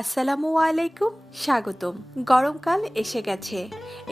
আসসালামু আলাইকুম, স্বাগতম। গরমকাল এসে গেছে।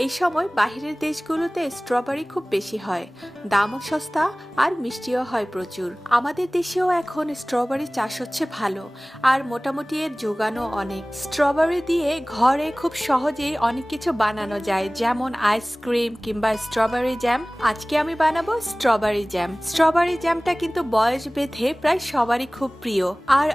এই সময় বাহিরের দেশগুলোতে স্ট্রবেরি খুব বেশি হয়। দামও সস্তা আর মিষ্টিও হয় প্রচুর। আমাদের দেশেও এখন স্ট্রবেরি চাষ হচ্ছে ভালো, আর মোটামুটি এর যোগানও অনেক। স্ট্রবেরি দিয়ে ঘরে খুব সহজেই অনেক কিছু বানানো যায়, যেমন আইসক্রিম কিংবা স্ট্রবেরি জ্যাম আজকে আমি বানাবো স্ট্রবেরি জ্যাম স্ট্রবেরি জ্যামটা কিন্তু বয়স বেঁধে প্রায় সবারই খুব প্রিয়। আর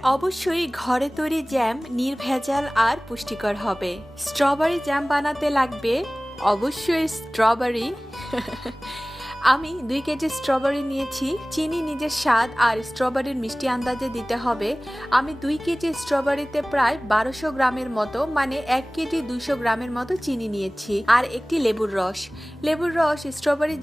অবশ্যই ঘরে তৈরি জ্যাম নির্ভেজাল আর পুষ্টিকর হবে। স্ট্রবেরি জ্যাম বানাতে লাগবে। অবশ্যই স্ট্রবেরি। আমি দুই কেজি স্ট্রবেরি নিয়েছি, চিনি নিজের স্বাদ আর স্ট্রবেরির মিষ্টি আন্দাজে দিতে হবে। আমি দুই কেজি স্ট্রবেরিতে প্রায় বারোশো গ্রামের মতো মানে এক কেজি দুইশো গ্রামের মতো চিনি নিয়েছি আর একটি লেবুর রস। লেবুর রস স্ট্রবেরি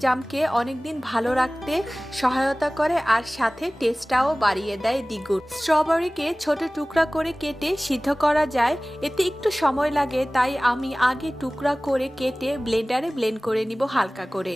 জামকে অনেকদিন ভালো রাখতে সহায়তা করে আর সাথে টেস্টটাও বাড়িয়ে দেয় দ্বিগুণ। স্ট্রবেরিকে ছোট টুকরা করে কেটে সিদ্ধ করা যায়, এতে একটু সময় লাগে, তাই আমি আগে টুকরা করে কেটে ব্লেন্ডারে ব্লেন্ড করে নিব হালকা করে।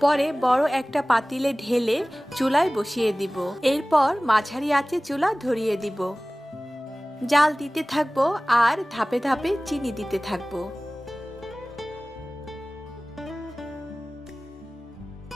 পরে বড় একটা পাতিলে ঢেলে চুলায় বসিয়ে দিব। এরপর মাঝারি আঁচে চুলা ধরিয়ে দিব। জাল দিতে থাকব আর ধাপে ধাপে চিনি দিতে থাকব।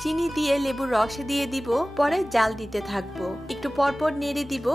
চিনি দিয়ে লেবুর রস দিয়ে দিব, পরে জাল দিতে থাকব। একটু পরপর নেড়ে দিব।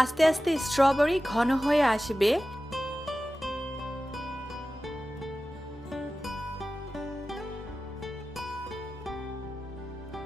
আস্তে আস্তে স্ট্রবেরি ঘন হয়ে আসবে।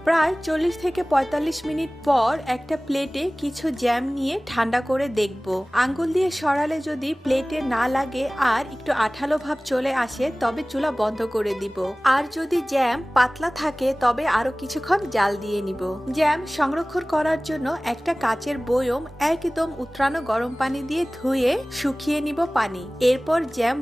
প্রায় চল্লিশ থেকে পঁয়তাল্লিশ মিনিট পর একটা প্লেটে কিছু জ্যাম নিয়ে ঠান্ডা করে দেখব। আঙ্গুল দিয়ে সরালে যদি প্লেটে না লাগে আর একটু আঠালো ভাব চলে আসে, তবে চুলা বন্ধ করে দিব। আর যদি জ্যাম পাতলা থাকে, তবে আরও কিছুক্ষণ জাল দিয়ে নিব। জ্যাম সংরক্ষণ করার জন্য একটা কাচের বয়ম একদম উত্রানো গরম পানি দিয়ে ধুয়ে শুকিয়ে নিব পানি। এরপর জ্যাম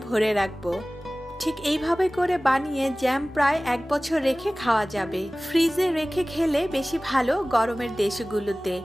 ভরে রাখব। ঠিক এইভাবে করে বানিয়ে জ্যাম প্রায় এক বছর রেখে খাওয়া যাবে। ফ্রিজে রেখে খেলে বেশি ভালো গরমের দেশগুলোতে।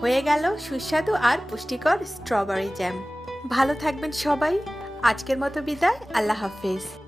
হয়ে গেল সুস্বাদু আর পুষ্টিকর স্ট্রবেরি জ্যাম ভালো থাকবেন সবাই। আজকের মতো বিদায়। আল্লাহ হাফেজ।